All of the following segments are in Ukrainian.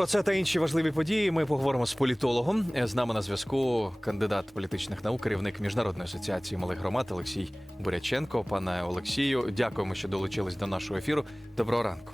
Про це та інші важливі події ми поговоримо з політологом. З нами на зв'язку кандидат політичних наук, керівник міжнародної асоціації малих громад Олексій Буряченко. Пане Олексію, дякуємо, що долучились до нашого ефіру. Доброго ранку.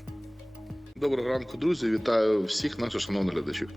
Доброго ранку, друзі. Вітаю всіх наших шановних глядачів.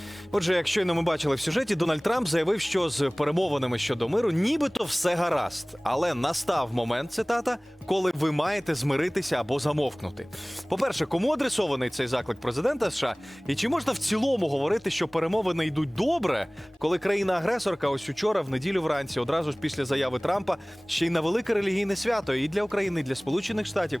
Отже, як щойно ми бачили в сюжеті, Дональд Трамп заявив, що з перемовинами щодо миру нібито все гаразд, але настав момент цитата, коли ви маєте змиритися або замовкнути. По-перше, кому адресований цей заклик президента США? І чи можна в цілому говорити, що перемовини йдуть добре, коли країна-агресорка ось учора, в неділю вранці, одразу ж після заяви Трампа, ще й на велике релігійне свято і для України, і для Сполучених Штатів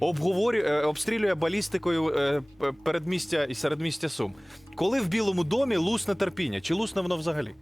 обговорює е, обстрілює балістикою е, передмістя і середмістя Сум. Коли в Білому домі лусне терпіння? Чи лусне воно взагалі?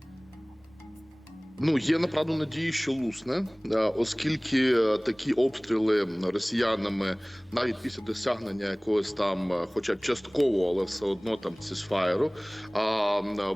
Ну є направду надії, що лусне, е, оскільки е, такі обстріли росіянами навіть після досягнення якогось там, е, хоча б частково, але все одно там м,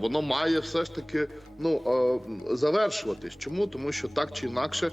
воно має все ж таки ну завершуватись. Чому? Тому що так чи інакше,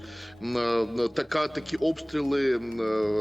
така такі обстріли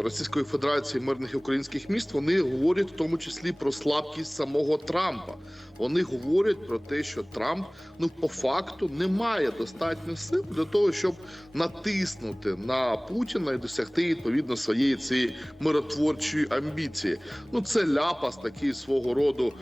Російської Федерації мирних українських міст вони говорять в тому числі про слабкість самого Трампа. Вони говорять про те, що Трамп ну по факту не має достатньо сил для того, щоб натиснути на Путіна і досягти відповідно своєї цієї миротворчої амбіції. Ну це ляпас такий свого роду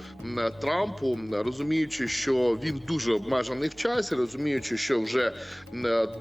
Трампу, м, розуміючи, що він дуже обмежений в часі, розуміючи, що вже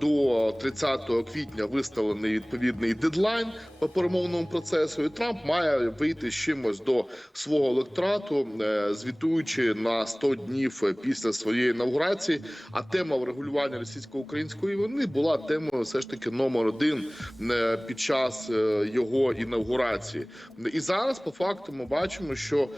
до 30 квітня виставлений відповідний дедлайн по перемовному процесу, і Трамп має вийти з чимось до свого електорату, е, звітуючи на 100 днів після своєї інаугурації. А тема врегулювання російсько-української війни була темою все ж таки номер один е, під час е, його інаугурації. І зараз, по факту, ми бачимо, що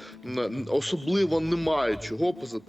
особливо немає чого позитивного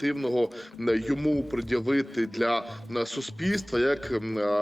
м, йому пред'явити для суспільства як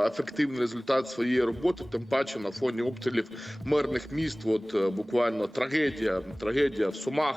ефективний результат своєї роботи, тим паче на фоні обстрілів мирних міст. От е, буквально трагедія, трагедія в Сумах,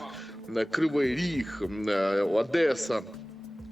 Кривий Ріг, е, Одеса.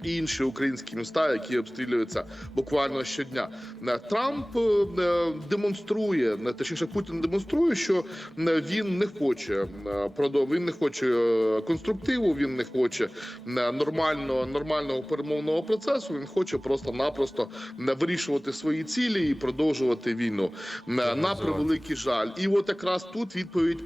Інші українські міста, які обстрілюються буквально щодня, Е, Трамп е, демонструє не точніше, Путін демонструє, що е, він не хоче е, він не хоче е, конструктиву, він не хоче е, нормального нормального перемовного процесу. Він хоче просто-напросто е, вирішувати свої цілі і продовжувати війну. Е, На превеликий жаль, і от якраз тут відповідь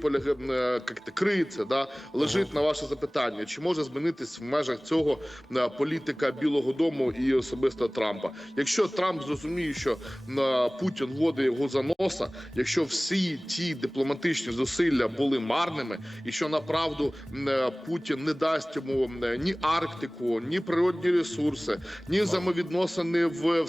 полягає е, криється, да лежить на ваше запитання, чи може змінитись в межах цього е, політика Білого Дому і особисто Трампа. Якщо Трамп зрозуміє, що е, Путін вводить його за носа, якщо всі ті дипломатичні зусилля були марними, і що направду е, Путін не дасть йому е, ні Арктику, ні природні ресурси, ні взаємовідносини в,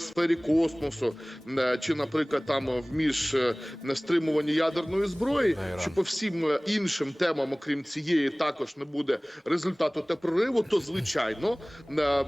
сфері космосу, чи, наприклад, там в між стримуванні ядерної зброї, що по всім іншим темам, окрім цієї, також не буде результату та прориву, то звичайно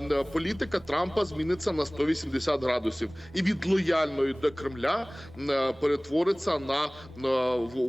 політика Трампа зміниться на 180 градусів, і від лояльної до Кремля е, перетвориться на е,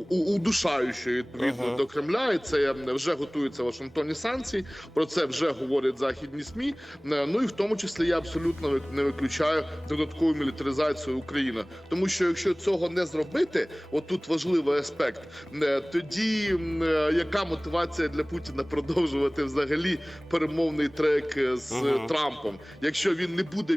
удушаючої відповідно Ага. до Кремля. І це е, вже готуються в Вашингтоні санкції. Про це вже говорять західні змі. Е, Ну і в тому числі я абсолютно не виключаю додаткову мілітаризацію України, тому що якщо цього не зробити, отут важливий аспект. е, Тоді е, яка мотивація для Путіна продовжувати взагалі перемовний трек е, з Мгм. Трампом, якщо він не буде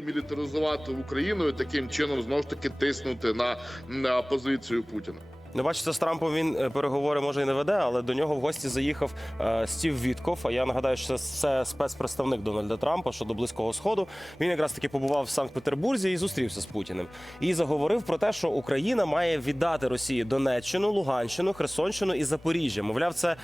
мілітаризувати Україну і таким чином знову ж таки тиснути на, на позицію Путіна? Ну, бачите, з Трампом він е, переговори може і не веде, але до нього в гості заїхав е, Стів Вітков. А я нагадаю, що це спецпредставник Дональда Трампа щодо близького сходу. Він якраз таки побував в Санкт-Петербурзі і зустрівся з Путіним. І заговорив про те, що Україна має віддати Росії Донеччину, Луганщину, Херсонщину і Запоріжжя. Мовляв, це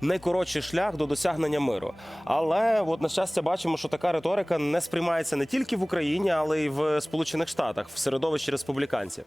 найкоротший шлях до досягнення миру. Але от на щастя бачимо, що така риторика не сприймається не тільки в Україні, але й в Сполучених Штатах в середовищі республіканців.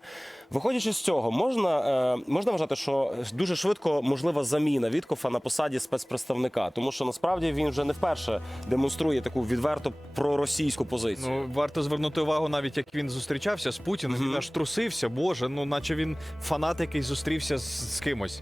Виходячи з цього, можна, е, можна вважати, що дуже швидко можлива заміна Віткофа на посаді спецпредставника, тому що насправді він вже не вперше демонструє таку відверто проросійську позицію. Ну варто звернути увагу, навіть як він зустрічався з Путіним. Він аж трусився. Боже, ну наче він фанат, який зустрівся з, з кимось.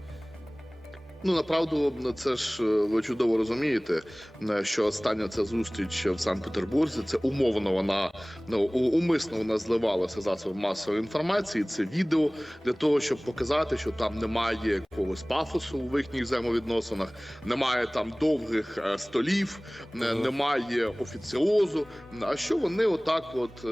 Ну направду це ж е, ви чудово розумієте, е, що остання ця зустріч в Санкт-Петербурзі це умовно вона ну умисно вона зливалася засобом масової інформації. Це відео для того, щоб показати, що там немає якогось пафосу у їхніх взаємовідносинах, немає там довгих е, столів, немає офіціозу. А що вони отак, от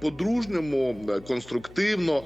по-дружньому, конструктивно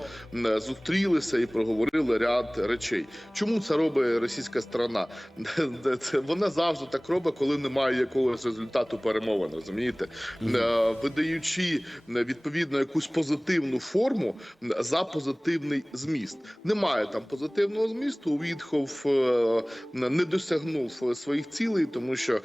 зустрілися і проговорили ряд речей. Чому це робить російська сторона? Це- Вона завжди так робить, коли немає якогось результату перемовин. Розумієте, Е, видаючи е, відповідно якусь позитивну форму за позитивний зміст. Немає там позитивного змісту. Відхов е, не досягнув своїх цілей, тому що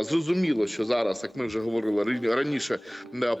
зрозуміло, що зараз, як ми вже говорили раніше,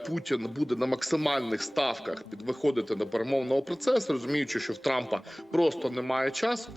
Путін буде на максимальних ставках під виходити до перемовного процесу, розуміючи, що в Трампа просто немає часу,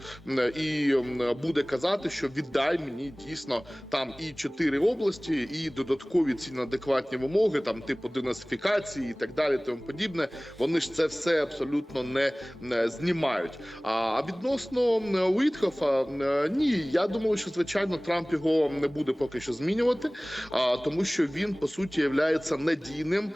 і буде казати, що віддай мені дійсно там і чотири області, і додаткові ці адекватні вимоги, там типу денацифікації і так далі, тому подібне. Вони ж це все абсолютно не, знімають. А відносно Уітхофа, ні, я думаю, що звичайно Трамп його не буде поки що змінювати, а, тому що він по суті є надійним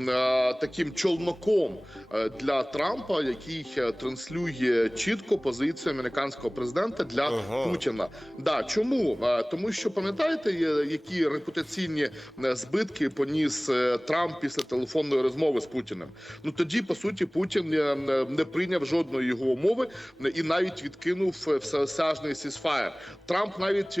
таким чолноком е, для Трампа, який е, транслює чітко позицію американського президента для Ага. Путіна. Да, чому? Тому що пам'ятаєте, які репутаційні е, збитки поніс е, Трамп після телефонної розмови з Путіним? Ну тоді, по суті, Путін е, не- прийняв жодної його умови і навіть відкинув всеосяжний сісфаєр. Трамп навіть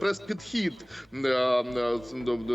прес-підхід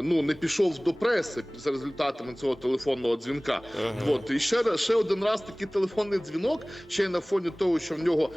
ну не пішов до преси за результатами цього телефонного дзвінка. От і ще раз- ще один раз такий телефонний дзвінок, ще й на фоні того, що в нього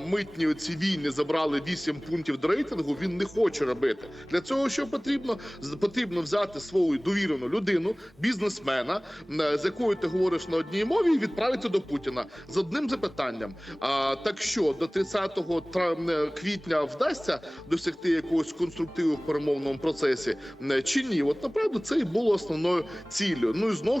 митні ці війни забрали 8 пунктів до рейтингу. Він не хоче робити. Для цього що потрібно? Потрібно взяти свою довірену людину, бізнесмена, е, з якою ти говориш на одній мові, і відправити до Путіна з одним запитанням. А так що до 30 тра- е, квітня вдасться досягти якогось конструктиву в перемовному процесі е, чи ні? От направду це і було основною ціллю. Ну і знову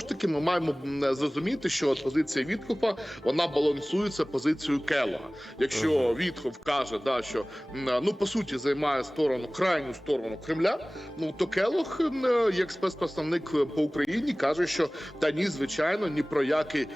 ж таки, ми маємо зрозуміти, що позиція Віткофа вона балансується позицією Келога. Якщо Вітхов каже, да що м, ну по суті займає сторону крайню сторону Кремля, ну то Келог, м, е, як спецпредставник по Україні, каже, що та ні, звичайно, ні про які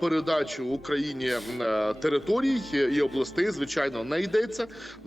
передачу Україні е, територій і областей, звичайно, не йдеться,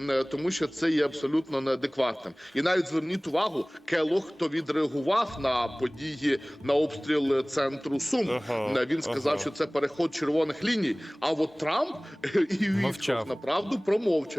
е, тому що це є абсолютно неадекватним. І навіть зверніть увагу, Келог то відреагував на події на обстріл центру Сум. Ага, Е, Він сказав, ага. що це переход червоних ліній. А от Трамп і Мовчав. Вітков направду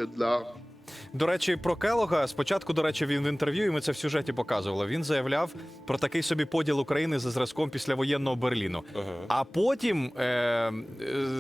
промовчать для. До речі, про Келога. Спочатку, до речі, він в інтерв'ю, і ми це в сюжеті показували. Він заявляв про такий собі поділ України за зразком післявоєнного Берліну. А потім е, е,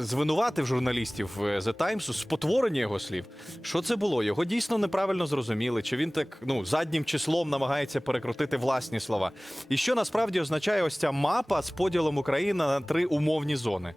звинуватив журналістів е, The Times у спотворенні його слів. Що це було? Його дійсно неправильно зрозуміли. Чи він так ну заднім числом намагається перекрутити власні слова? І що насправді означає ось ця мапа з поділом України на три умовні зони?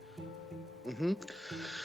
Ах,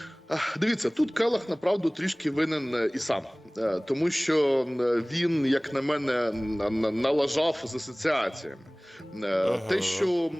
Дивіться, тут Келах направду трішки винен е, і сам, тому що е, він, як на мене, на- на- налажав з асоціаціями. Е, Те, що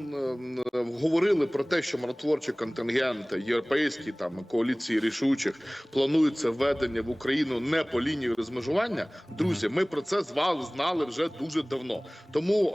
е, говорили про те, що миротворчий контингент європейський там коаліції рішучих планується введення в Україну не по лінії розмежування. Друзі, ми про це з вами знали вже дуже давно. Тому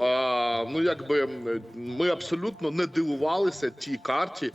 ну якби ми абсолютно не дивувалися тій карті,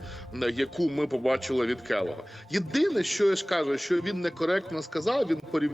яку ми побачили від Келога. Єдине, що я ж кажу, що він некоректно сказав, він порівняв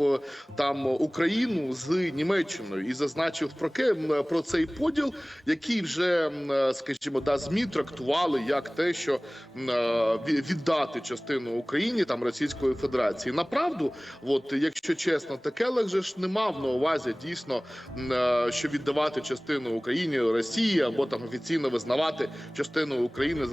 е, там Україну з Німеччиною і зазначив про ке про цей поділ, який вже, е, скажімо, да, змі трактували як те, що е, віддати частину Україні там Російської Федерації. Направду, от якщо чесно, то Келег же ж не мав на увазі дійсно, е, що віддавати частину Україні Росії або там офіційно визнавати частину України з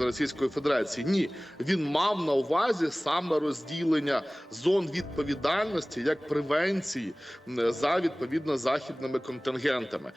Російської Федерації. Ні, він мав на увазі саме розділення зон відповідальності як превенції за відповідно західними контингентами.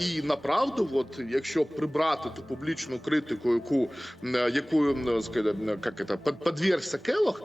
І направду, от якщо прибрати ту публічну критику, яку якою це, подвергся Келох,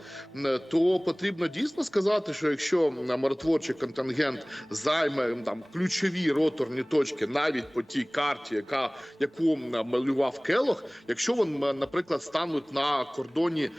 то потрібно дійсно сказати, що якщо миротворчий контингент займе там ключові роторні точки навіть по тій карті, яка яку малював Келох, якщо вони, наприклад, стануть на кордоні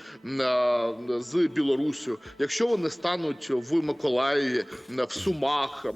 з Білоруссю, якщо вони стануть в в Миколаєві, в Сумах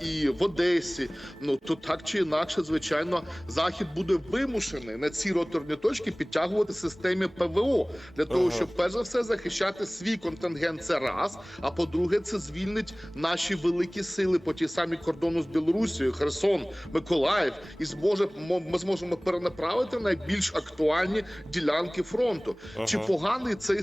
і в Одесі. Ну то так чи інакше, звичайно, захід буде вимушений на ці роторні точки підтягувати системи ПВО для того, щоб перш за все захищати свій контингент. Це раз. А по-друге, це звільнить наші великі сили по тій самій кордону з Білорусією, Херсон, Миколаїв, і зможе мо- ми зможемо перенаправити найбільш актуальні ділянки фронту. Чи поганий цей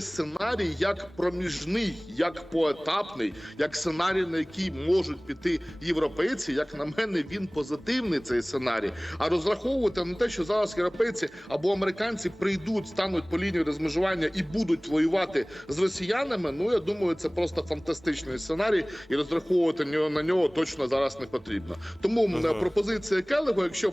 сценарій як проміжний, як поетапний, як сценарій, на який можуть піти європейці? Як на мене, він позитивний цей сценарій. А розраховувати на те, що зараз європейці або американці прийдуть, стануть по лінії розмежування і будуть воювати з росіянами. Ну я думаю, це просто фантастичний сценарій, і розраховувати на нього точно зараз не потрібно. Тому м, пропозиція Келего, якщо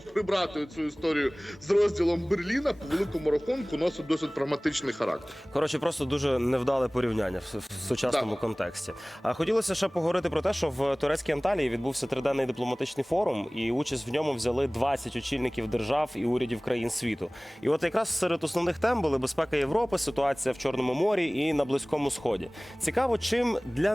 прибрати цю історію з розділом Берліна, по великому рахунку носить досить прагматичний характер. Коротше, просто дуже невдале порівняння в, в сучасному Да. контексті. Хотілося ще поговорити про те, що в турецькій Анталії відбувся триденний дипломатичний форум, і участь в ньому взяли 20 очільників держав і урядів країн світу. І от якраз серед основних тем були безпека Європи, ситуація в Чорному морі і на Близькому Сході. Цікаво, чим для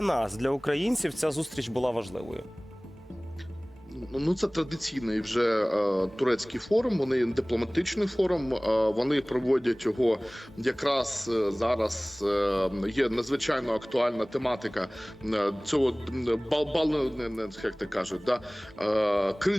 нас, для українців, ця зустріч була важливою. Ну, це традиційний вже е, турецький форум. Вони дипломатичний форум. Е, вони проводять його якраз е, зараз. Є надзвичайно актуальна тематика цього бал, як ти кажуть, да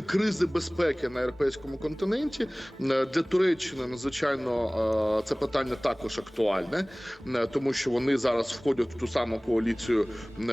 кризи безпеки на європейському континенті. Для Туреччини надзвичайно це питання також актуальне, тому що вони зараз входять в ту саму коаліцію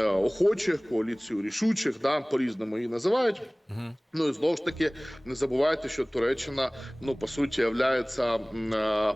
охочих, коаліцію рішучих, да по різному її називають. Ну і знову ж таки не забувайте, що Туреччина ну по суті являється е,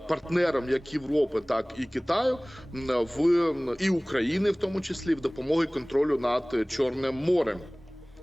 партнером як Європи, так і Китаю в і України, в тому числі в допомоги контролю над Чорним морем.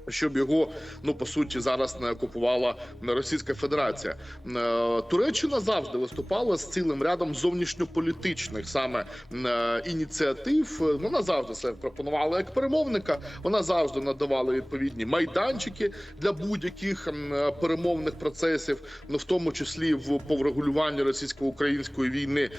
Щоб його ну по суті зараз не окупувала Російська Федерація. Е, Туреччина завжди виступала з цілим рядом зовнішньополітичних саме е, ініціатив. Е, Вона завжди себе пропонувала як перемовника. Вона завжди надавала відповідні майданчики для будь-яких е, перемовних процесів, ну в тому числі в по врегулюванню російсько-української війни,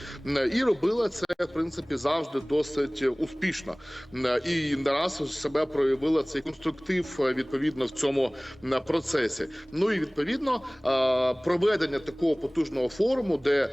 і робила це в принципі завжди досить е, успішно. І не раз себе проявила цей конструктив е, відповідно в цьому процесі. Ну і відповідно е, проведення такого потужного форуму, де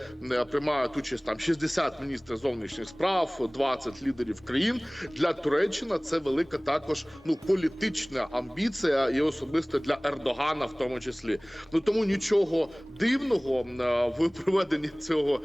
приймають участь там 60 міністрів зовнішніх справ, 20 лідерів країн для Туреччини. Це велика також ну політична амбіція, і особисто для Ердогана, в тому числі. Ну тому нічого дивного е, в проведенні цього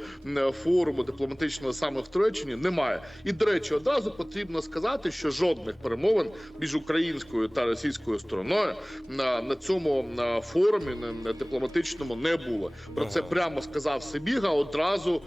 форуму дипломатичного саме в Туреччині немає. І до речі, одразу потрібно сказати, що жодних перемовин між українською та російською стороною на, на цьому на форумі на, на дипломатичному не було. Про це прямо сказав Сибіга, одразу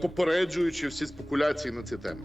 попереджуючи всі спекуляції на ці теми.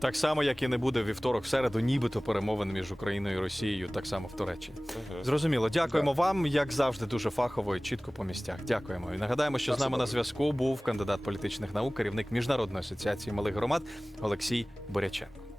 Так само, як і не буде вівторок, в середу, нібито перемовин між Україною і Росією, так само в Туреччині. Зрозуміло. Дякуємо вам, як завжди, дуже фахово і чітко по місцях. Дякуємо. І нагадаємо, що з нами на зв'язку був кандидат політичних наук, керівник міжнародної асоціації малих громад Олексій Боряченко.